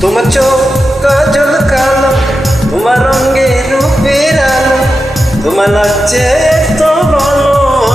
তোমার চোখ কাজল কালো তোমার রঙে রূপের আলো, তোমার লাগছে তো বলো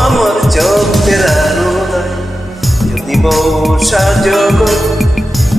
আমার চোখের আলো। যদি বউ সাজগ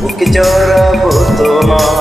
বুকে জড়াবো তোমার,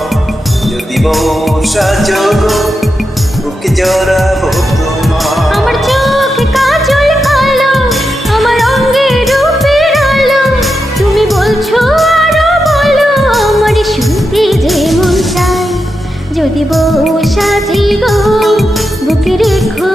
যদি বউ সাজগ বুকে জড়াবো সাজি গো বুকে রেখো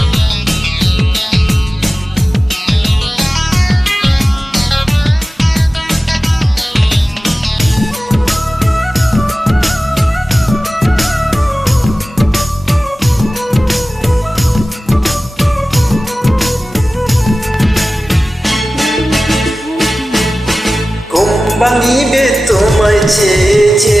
চেয়েছে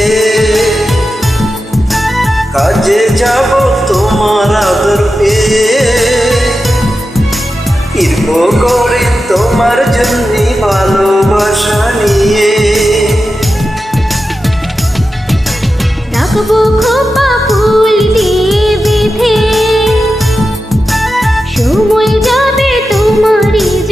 কাজে যাব তোমার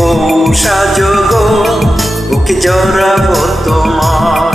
বউ সাজগ বুকে জড়াবো তোমার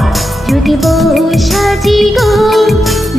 যদি বউ সাজি গো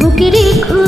বুকে রেখো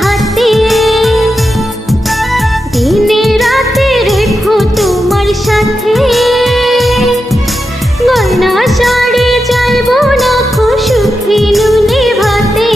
হাত। দিনে রাতে রেখো তোমার সাথে। গয়না শাড়ি চাইব না সুখী নুনে ভাতে।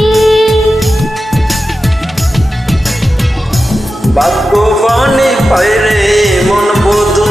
ভাগ্যবানে পাইরে মন বধু।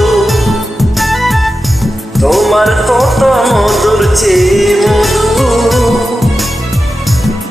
তোমার কত মধুর চেয়ে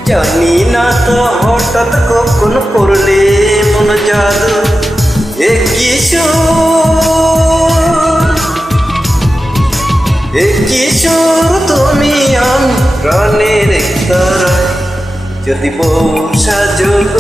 জানি না তো হঠাৎ কখন করলে মন জাদু। এ কিশোর এ কিশোর তুমি আমি প্রাণের তারায়? যদি বউ সাজগ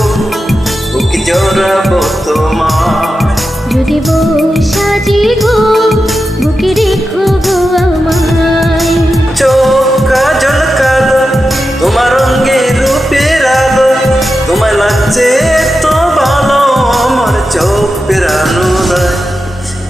বুক জড়াবো তোমার যদি বউ সাজি গো বুকে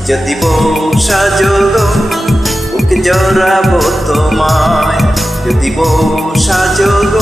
যদি বউ সাজল বুকে জোড়াবো তোমায়। যদি বৌসা সাজল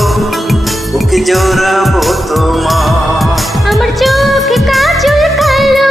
বুকে জোড়াবো তোমায়। আমার চোখ কাজল কালো,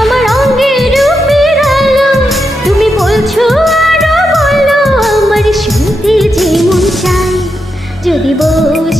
আমার অঙ্গে রূপের তুমি বলছো, আরও বলো, আমার শুনতে যে মন চাই যদি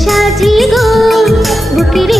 সাজি গো বুকের